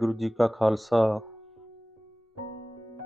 ਵਾਹਿਗੁਰੂ ਜੀ ਕਾ ਖਾਲਸਾ,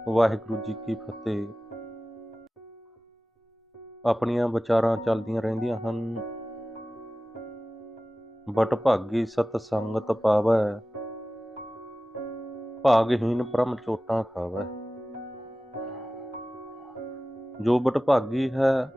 ਵਾਹਿਗੁਰੂ ਜੀ ਕੀ ਫਤਿਹ। ਆਪਣੀਆਂ ਵਿਚਾਰਾਂ ਚੱਲਦੀਆਂ ਰਹਿੰਦੀਆਂ ਹਨ। ਬਟ ਭਾਗੀ ਸਤ ਸੰਗਤ ਪਾਵੈ ਭਾਗਹੀਨ ਪਰਮ ਚੋਟਾਂ ਖਾਵੈ। ਜੋ ਬਟ ਭਾਗੀ ਹੈ,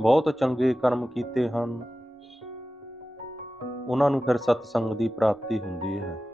ਬਹੁਤ ਚੰਗੇ ਕਰਮ ਕੀਤੇ ਹਨ। ਉਹਨਾਂ ਨੂੰ ਫਿਰ ਸਤਸੰਗ ਦੀ ਪ੍ਰਾਪਤੀ ਹੁੰਦੀ ਹੈ।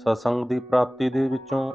ਸਤਸੰਗ ਦੀ ਪ੍ਰਾਪਤੀ ਦੇ ਵਿੱਚੋਂ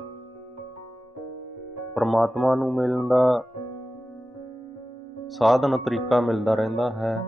ਪਰਮਾਤਮਾ ਨੂੰ ਮਿਲਣ ਦਾ ਸਾਧਨ ਤਰੀਕਾ ਮਿਲਦਾ ਰਹਿੰਦਾ ਹੈ।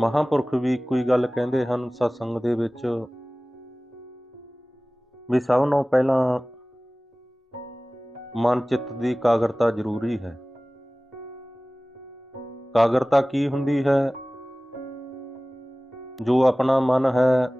ਮਹਾਪੁਰਖ ਵੀ ਕੋਈ ਗੱਲ ਕਹਿੰਦੇ ਹਨ, ਸਤਸੰਗ ਦੇ ਵਿੱਚ ਵੀ ਸਭ ਤੋਂ ਪਹਿਲਾਂ ਮਨ ਚਿੱਤ ਦੀ ਕਾਗਰਤਾ ਜ਼ਰੂਰੀ ਹੈ। ਕਾਗਰਤਾ ਕੀ ਹੁੰਦੀ ਹੈ? ਜੋ ਆਪਣਾ ਮਨ ਹੈ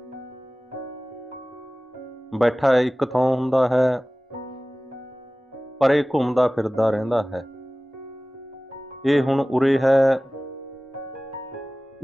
ਬੈਠਾ ਇੱਕ ਥਾਂ ਹੁੰਦਾ ਹੈ, ਪਰੇ ਘੁੰਮਦਾ ਫਿਰਦਾ ਰਹਿੰਦਾ ਹੈ। ਇਹ ਹੁਣ ਉਰੇ ਹੈ।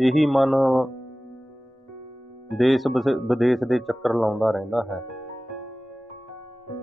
ਇਹੀ ਮਨ ਦੇਸ਼ ਵਿਦੇਸ਼ ਦੇ ਚੱਕਰ ਲਾਉਂਦਾ ਰਹਿੰਦਾ ਹੈ।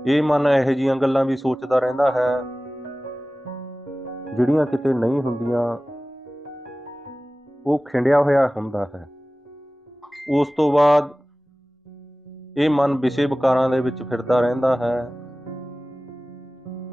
ਇਹ ਮਨ ਇਹੋ ਜੀਆਂ ਗੱਲਾਂ ਵੀ ਸੋਚਦਾ ਰਹਿੰਦਾ ਹੈ, ਜਿਹੜੀਆਂ ਕਿਤੇ ਨਹੀਂ ਹੁੰਦੀਆਂ। ਉਹ ਖਿੰਡਿਆ ਹੋਇਆ ਹੁੰਦਾ ਹੈ। ਉਸ ਤੋਂ ਬਾਅਦ ਇਹ ਮਨ ਵਿਸ਼ੇ ਵਿਕਾਰਾਂ ਦੇ ਵਿੱਚ ਫਿਰਦਾ ਰਹਿੰਦਾ ਹੈ।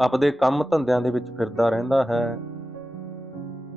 ਆਪਦੇ ਕੰਮ ਧੰਦਿਆਂ ਦੇ ਵਿੱਚ ਫਿਰਦਾ ਰਹਿੰਦਾ ਹੈ।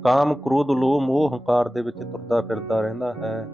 ਕਾਮ, ਕ੍ਰੋਧ, ਲੋਭ, ਮੋਹ, ਹੰਕਾਰ ਦੇ ਵਿੱਚ ਤੁਰਦਾ ਫਿਰਦਾ ਰਹਿੰਦਾ ਹੈ।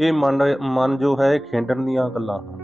ਇਹ ਮਨ ਮਨ ਜੋ ਹੈ, ਇਹ ਖੇਡਣ ਦੀਆਂ ਗੱਲਾਂ ਹਨ।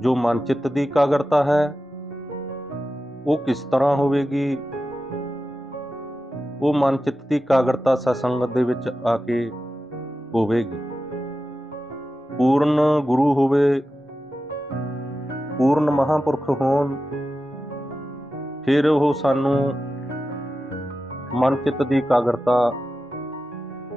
ਜੋ ਮਨ ਚਿੱਤ ਦੀ ਕਾਗਰਤਾ ਹੈ, ਉਹ ਕਿਸ ਤਰ੍ਹਾਂ ਹੋਵੇਗੀ? ਉਹ ਮਨ ਚਿੱਤ ਦੀ ਕਾਗਰਤਾ ਸਤਸੰਗਤ ਦੇ ਵਿੱਚ ਆ ਕੇ ਹੋਵੇਗੀ। ਪੂਰਨ ਗੁਰੂ ਹੋਵੇ, ਪੂਰਨ ਮਹਾਪੁਰਖ ਹੋਣ, ਫਿਰ ਉਹ ਸਾਨੂੰ ਮਨ ਚਿੱਤ ਦੀ ਕਾਗਰਤਾ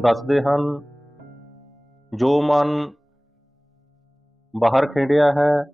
ਦੱਸਦੇ ਹਨ। ਜੋ ਮਨ ਬਾਹਰ ਖੇਡਿਆ ਹੈ,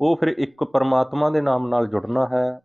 ਉਹ ਫਿਰ ਇੱਕ ਪਰਮਾਤਮਾ ਦੇ ਨਾਮ ਨਾਲ ਜੁੜਨਾ ਹੈ,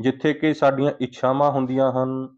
ਜਿੱਥੇ ਕਿ ਸਾਡੀਆਂ ਇੱਛਾਵਾਂ ਹੁੰਦੀਆਂ ਹਨ,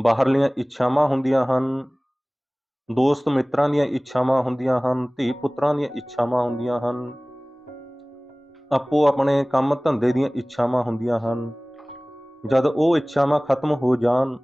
ਬਾਹਰਲੀਆਂ ਇੱਛਾਵਾਂ ਹੁੰਦੀਆਂ ਹਨ। ਦੋਸਤ ਮਿੱਤਰਾਂ ਦੀਆਂ ਇੱਛਾਵਾਂ ਹੁੰਦੀਆਂ ਹਨ, ਧੀ ਪੁੱਤਰਾਂ ਦੀਆਂ ਇੱਛਾਵਾਂ ਹੁੰਦੀਆਂ ਹਨ। ਆਪੋ ਆਪਣੇ ਕੰਮ ਧੰਦੇ ਦੀਆਂ ਇੱਛਾਵਾਂ ਹੁੰਦੀਆਂ ਹਨ। ਜਦ ਉਹ ਇੱਛਾਵਾਂ ਖਤਮ ਹੋ ਜਾਣ,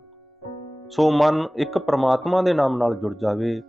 ਸੋ ਮਨ ਇੱਕ ਪ੍ਰਮਾਤਮਾ ਦੇ ਨਾਮ ਨਾਲ ਜੁੜ ਜਾਵੇ।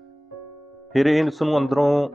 ਫਿਰ ਇਸ ਨੂੰ ਅੰਦਰੋਂ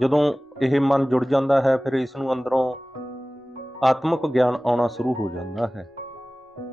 ਜਦੋਂ ਇਹ ਮਨ ਜੁੜ ਜਾਂਦਾ ਹੈ, ਫਿਰ ਇਸ ਨੂੰ ਅੰਦਰੋਂ ਆਤਮਿਕ ਗਿਆਨ ਆਉਣਾ ਸ਼ੁਰੂ ਹੋ ਜਾਂਦਾ ਹੈ।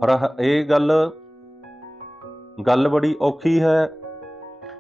ਪਰ ਇਹ ਗੱਲ ਗੱਲ ਬੜੀ ਔਖੀ ਹੈ।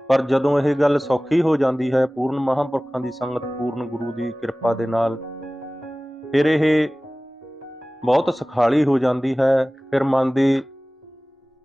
ਪਰ ਜਦੋਂ ਇਹ ਗੱਲ ਸੌਖੀ ਹੋ ਜਾਂਦੀ ਹੈ, ਪੂਰਨ ਮਹਾਂਪੁਰਖਾਂ ਦੀ ਸੰਗਤ ਪੂਰਨ ਗੁਰੂ ਦੀ ਕਿਰਪਾ ਦੇ ਨਾਲ ਫਿਰ ਇਹ ਬਹੁਤ ਸਖਾਲੀ ਹੋ ਜਾਂਦੀ ਹੈ, ਫਿਰ ਮਨ ਦੀ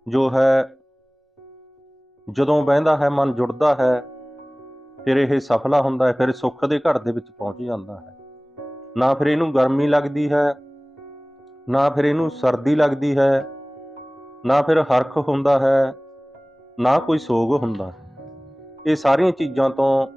ਜੋ ਹੈ, ਜਦੋਂ ਬਹਿੰਦਾ ਹੈ, ਮਨ ਜੁੜਦਾ ਹੈ, ਫਿਰ ਇਹ ਸਫਲਾ ਹੁੰਦਾ ਹੈ, ਫਿਰ ਸੁੱਖ ਦੇ ਘਰ ਦੇ ਵਿੱਚ ਪਹੁੰਚ ਜਾਂਦਾ ਹੈ। ਨਾ ਫਿਰ ਇਹਨੂੰ ਗਰਮੀ ਲੱਗਦੀ ਹੈ, ਨਾ ਫਿਰ ਇਹਨੂੰ ਸਰਦੀ ਲੱਗਦੀ ਹੈ, ਨਾ ਫਿਰ ਹਰਖ ਹੁੰਦਾ ਹੈ, ਨਾ ਕੋਈ ਸੋਗ ਹੁੰਦਾ ਹੈ। ਇਹ ਸਾਰੀਆਂ ਚੀਜ਼ਾਂ ਤੋਂ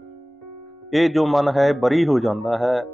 ਇਹ ਜੋ ਮਨ ਹੈ ਬਰੀ ਹੋ ਜਾਂਦਾ ਹੈ।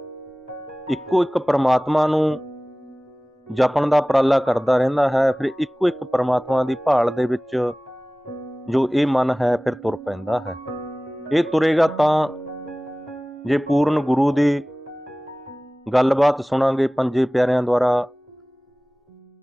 ਇੱਕੋ ਇੱਕ ਪਰਮਾਤਮਾ ਨੂੰ ਜਪਣ ਦਾ ਪ੍ਰਾਲਾ ਕਰਦਾ ਰਹਿੰਦਾ ਹੈ, ਫਿਰ ਇੱਕੋ ਇੱਕ ਪਰਮਾਤਮਾ ਦੀ ਭਾਲ ਦੇ ਵਿੱਚ ਜੋ ਇਹ ਮਨ ਹੈ, ਫਿਰ ਤੁਰ ਪੈਂਦਾ ਹੈ। ਇਹ ਤੁਰੇਗਾ ਤਾਂ ਜੇ ਪੂਰਨ ਗੁਰੂ ਦੀ ਗੱਲਬਾਤ ਸੁਣਾਂਗੇ, ਪੰਜੇ ਪਿਆਰਿਆਂ ਦੁਆਰਾ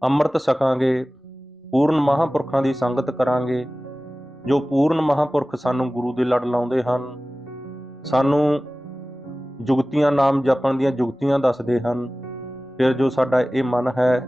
ਅੰਮ੍ਰਿਤ ਸਕਾਂਗੇ ਪੂਰਨ ਮਹਾਪੁਰਖਾਂ ਦੀ ਸੰਗਤ ਕਰਾਂਗੇ ਜੋ ਪੂਰਨ ਮਹਾਪੁਰਖ ਸਾਨੂੰ ਗੁਰੂ ਦੇ ਲੜ ਲਾਉਂਦੇ ਹਨ, ਸਾਨੂੰ ਜੁਗਤੀਆਂ ਨਾਮ ਜਪਣ ਦੀਆਂ ਜੁਗਤੀਆਂ ਦੱਸਦੇ ਹਨ, ਫਿਰ ਜੋ ਸਾਡਾ ਇਹ ਮਨ ਹੈ,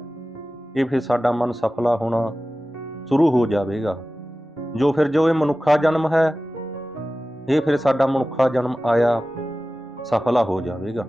ਇਹ ਫਿਰ ਸਾਡਾ ਮਨ ਸਫਲਾ ਹੋਣਾ ਸ਼ੁਰੂ ਹੋ ਜਾਵੇਗਾ। ਜੋ ਫਿਰ ਜੋ ਇਹ ਮਨੁੱਖਾ ਜਨਮ ਹੈ, ਇਹ ਫਿਰ ਸਾਡਾ ਮਨੁੱਖਾ ਜਨਮ ਆਇਆ ਸਫਲਾ ਹੋ ਜਾਵੇਗਾ।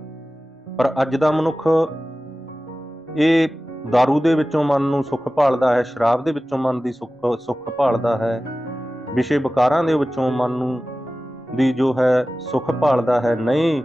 ਪਰ ਅੱਜ ਦਾ ਮਨੁੱਖ ਇਹ दारू ਦੇ ਵਿੱਚੋਂ ਮਨ ਨੂੰ ਸੁੱਖ ਭਾਲਦਾ ਹੈ, ਸ਼ਰਾਬ ਦੇ ਵਿੱਚੋਂ ਮਨ ਦੀ ਸੁੱਖ ਸੁੱਖ ਭਾਲਦਾ ਹੈ ਵਿਸ਼ੇ ਵਿਕਾਰਾਂ ਦੇ ਵਿੱਚੋਂ ਮਨ ਨੂੰ ਦੀ ਜੋ ਹੈ ਸੁੱਖ ਭਾਲਦਾ ਹੈ, ਨਹੀਂ,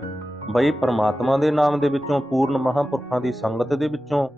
ਬਈ ਪਰਮਾਤਮਾ ਦੇ ਨਾਮ ਦੇ ਵਿੱਚੋਂ, ਪੂਰਨ ਮਹਾਂਪੁਰਖਾਂ ਦੀ ਸੰਗਤ ਦੇ ਵਿੱਚੋਂ,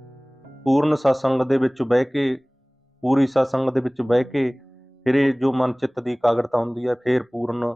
ਪੂਰਨ ਸਤਸੰਗ ਦੇ ਵਿੱਚ ਬਹਿ ਕੇ, ਪੂਰੀ ਸਤਸੰਗ ਦੇ ਵਿੱਚ ਬਹਿ ਕੇ, ਫਿਰ ਇਹ ਜੋ ਮਨ ਚਿੱਤ ਦੀ ਕਾਗਰਤਾ ਹੁੰਦੀ ਹੈ, ਫਿਰ ਪੂਰਨ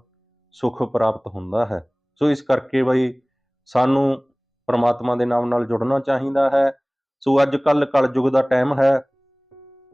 ਸੁੱਖ ਪ੍ਰਾਪਤ ਹੁੰਦਾ ਹੈ। ਸੋ ਇਸ ਕਰਕੇ ਬਈ ਸਾਨੂੰ ਪਰਮਾਤਮਾ ਦੇ ਨਾਮ ਨਾਲ ਜੁੜਨਾ ਚਾਹੀਦਾ ਹੈ। ਸੋ ਅੱਜ ਕੱਲ ਕਲਯੁਗ ਦਾ ਟਾਈਮ ਹੈ,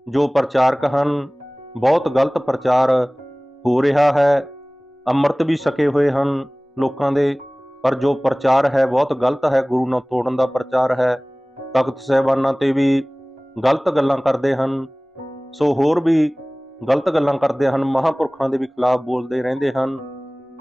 ਜੋ ਪ੍ਰਚਾਰਕ ਹਨ ਬਹੁਤ ਗਲਤ ਪ੍ਰਚਾਰ ਹੋ ਰਿਹਾ ਹੈ। ਅੰਮ੍ਰਿਤ ਵੀ ਛਕੇ ਹੋਏ ਹਨ ਲੋਕਾਂ ਦੇ, ਪਰ ਜੋ ਪ੍ਰਚਾਰ ਹੈ, ਬਹੁਤ ਗਲਤ ਹੈ। ਗੁਰੂ ਨੂੰ ਤੋੜਨ ਦਾ ਪ੍ਰਚਾਰ ਹੈ। ਤਖਤ ਸਾਹਿਬਾਨਾਂ ਤੇ ਵੀ ਗਲਤ ਗੱਲਾਂ ਕਰਦੇ ਹਨ। ਸੋ ਹੋਰ ਵੀ ਗਲਤ ਗੱਲਾਂ ਕਰਦੇ ਹਨ। ਮਹਾਪੁਰਖਾਂ ਦੇ ਵੀ ਖਿਲਾਫ ਬੋਲਦੇ ਰਹਿੰਦੇ ਹਨ।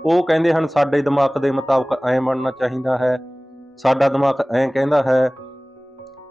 ਉਹ ਕਹਿੰਦੇ ਹਨ, ਸਾਡੇ ਦਿਮਾਗ ਦੇ ਮੁਤਾਬਕ ਐਂ ਬਣਨਾ ਚਾਹੀਦਾ ਹੈ। ਸਾਡਾ ਦਿਮਾਗ ਐਂ ਕਹਿੰਦਾ ਹੈ।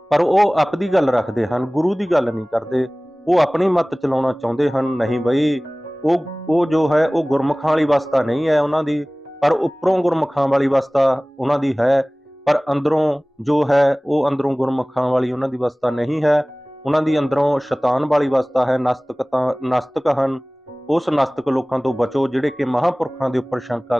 ਪਰ ਉਹ ਆਪਦੀ ਗੱਲ ਰੱਖਦੇ ਹਨ। ਗੁਰੂ ਦੀ ਗੱਲ ਨਹੀਂ ਕਰਦੇ। ਉਹ ਆਪਣੀ ਮੱਤ ਚਲਾਉਣਾ ਚਾਹੁੰਦੇ ਹਨ, ਨਹੀਂ ਬਈ। ਉਹ ਉਹ ਜੋ ਹੈ, ਉਹ ਗੁਰਮੁਖਾਂ ਵਾਲੀ ਅਵਸਥਾ ਨਹੀਂ ਹੈ ਉਹਨਾਂ ਦੀ, ਪਰ ਉੱਪਰੋਂ ਗੁਰਮੁਖਾਂ ਵਾਲੀ ਅਵਸਥਾ ਉਹਨਾਂ ਦੀ ਹੈ। ਪਰ ਅੰਦਰੋਂ ਜੋ ਹੈ, ਉਹ ਅੰਦਰੋਂ ਗੁਰਮੁਖਾਂ ਵਾਲੀ ਉਹਨਾਂ ਦੀ ਅਵਸਥਾ ਨਹੀਂ ਹੈ। ਉਹਨਾਂ ਦੀ ਅੰਦਰੋਂ ਸ਼ੈਤਾਨ ਵਾਲੀ ਅਵਸਥਾ ਹੈ, ਨਸਤਕਤਾ, ਨਸਤਕ ਹਨ। ਉਸ ਨਸਤਕ ਲੋਕਾਂ ਤੋਂ ਬਚੋ ਜਿਹੜੇ ਕਿ ਮਹਾਪੁਰਖਾਂ ਦੇ ਉੱਪਰ ਸ਼ੰਕਾ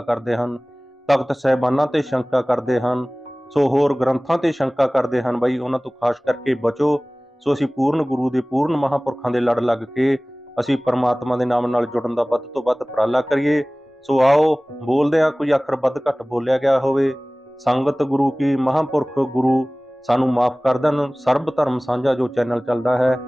ਕਰਦੇ ਹਨ। ਤਖਤ ਸਹਿਬਾਨਾਂ ਤੇ ਸ਼ੰਕਾ ਕਰਦੇ ਹਨ। ਸੋ ਹੋਰ ਗ੍ਰੰਥਾਂ ਤੇ ਸ਼ੰਕਾ ਕਰਦੇ ਹਨ। ਬਈ ਉਹਨਾਂ ਤੋਂ ਖਾਸ ਕਰਕੇ ਬਚੋ। ਸੋ ਅਸੀਂ ਪੂਰਨ ਗੁਰੂ ਦੇ ਪੂਰਨ ਮਹਾਪੁਰਖਾਂ ਦੇ ਲੜ ਲੱਗ ਕੇ ਅਸੀਂ ਪਰਮਾਤਮਾ ਦੇ ਨਾਮ ਨਾਲ ਜੁੜਨ ਦਾ ਵੱਧ ਤੋਂ ਵੱਧ ਉਪਰਾਲਾ ਕਰੀਏ। ਸੋ ਆਓ, ਬੋਲਦੇ ਆ ਕੋਈ ਅੱਖਰ ਵੱਧ ਘੱਟ ਬੋਲਿਆ ਗਿਆ ਹੋਵੇ। ਸੰਗਤ ਗੁਰੂ ਕੀ ਮਹਾਪੁਰਖ ਗੁਰੂ, ਸਾਨੂੰ ਮਾਫ ਕਰ ਦੇਣ। ਸਰਬ ਧਰਮ ਸਾਂਝਾ ਜੋ ਚੈਨਲ ਚੱਲਦਾ ਹੈ,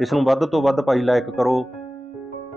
ਇਸ ਨੂੰ ਵੱਧ ਤੋਂ ਵੱਧ ਭਾਈ ਲਾਇਕ ਕਰੋ।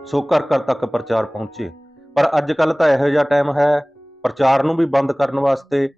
ਸੋ ਘਰ ਘਰ ਤੱਕ ਪ੍ਰਚਾਰ ਪਹੁੰਚੇ। ਪਰ ਅੱਜ ਕੱਲ ਤਾਂ ਇਹੋ ਜਿਹਾ ਟਾਈਮ ਹੈ, ਪ੍ਰਚਾਰ ਨੂੰ ਵੀ ਬੰਦ ਕਰਨ ਵਾਸਤੇ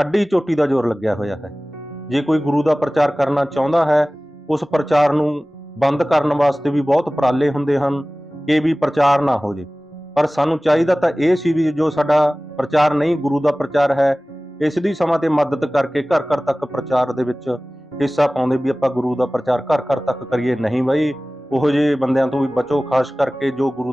ਅੱਡੀ ਚੋਟੀ ਦਾ ਜ਼ੋਰ ਲੱਗਿਆ ਹੋਇਆ ਹੈ। ਜੇ ਕੋਈ ਗੁਰੂ ਦਾ ਪ੍ਰਚਾਰ ਕਰਨਾ ਚਾਹੁੰਦਾ ਹੈ ਉਸ ਪ੍ਰਚਾਰ ਨੂੰ ਬੰਦ ਕਰਨ ਵਾਸਤੇ ਵੀ ਬਹੁਤ ਉਪਰਾਲੇ ਹੁੰਦੇ ਹਨ ਕਿ ਵੀ ਪ੍ਰਚਾਰ ਨਾ ਹੋ ਜੇ। ਪਰ ਸਾਨੂੰ ਚਾਹੀਦਾ ਤਾਂ ਇਹ ਸੀ ਵੀ ਜੋ ਸਾਡਾ ਪ੍ਰਚਾਰ ਨਹੀਂ, ਗੁਰੂ ਦਾ ਪ੍ਰਚਾਰ ਹੈ, ਇਸ ਦੀ ਸਮਾਂ ਤੇ ਮਦਦ ਕਰਕੇ ਘਰ ਘਰ ਤੱਕ ਪ੍ਰਚਾਰ ਦੇ ਵਿੱਚ ਹਿੱਸਾ ਪਾਉਂਦੇ ਵੀ ਆਪਾਂ ਗੁਰੂ ਦਾ ਪ੍ਰਚਾਰ ਘਰ ਘਰ ਤੱਕ ਕਰੀਏ, ਨਹੀਂ ਬਈ, ਉਹੋ ਜਿਹੇ ਬੰਦਿਆਂ ਤੋਂ ਵੀ ਬਚੋ, ਖਾਸ ਕਰਕੇ ਜੋ ਗੁਰੂ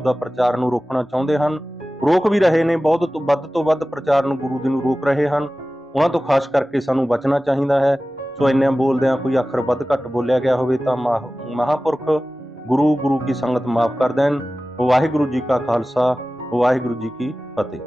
ਦਾ ਪ੍ਰਚਾਰ ਨੂੰ ਰੋਕਣਾ ਚਾਹੁੰਦੇ ਹਨ। ਰੋਕ ਵੀ ਰਹੇ ਨੇ, ਬਹੁਤ ਤੋਂ ਵੱਧ ਤੋਂ ਵੱਧ ਪ੍ਰਚਾਰ ਨੂੰ ਗੁਰੂ ਦੇ ਨੂੰ ਰੋਕ ਰਹੇ ਹਨ। ਉਹਨਾਂ ਤੋਂ ਖਾਸ ਕਰਕੇ ਸਾਨੂੰ ਬਚਣਾ ਚਾਹੀਦਾ ਹੈ। ਸੋ ਇੰਨੇ ਬੋਲਦਿਆਂ ਕੋਈ ਅੱਖਰ ਵੱਧ ਘੱਟ ਬੋਲਿਆ ਗਿਆ ਹੋਵੇ ਤਾਂ ਮਹਾ- ਮਹਾਪੁਰਖ ਗੁਰੂ ਗੁਰੂ ਕੀ ਸੰਗਤ ਮਾਫ ਕਰ ਦੇਣ। ਵਾਹਿਗੁਰੂ ਜੀ ਕਾ ਖਾਲਸਾ, ਵਾਹਿਗੁਰੂ ਜੀ ਕੀ ਫਤਿਹ।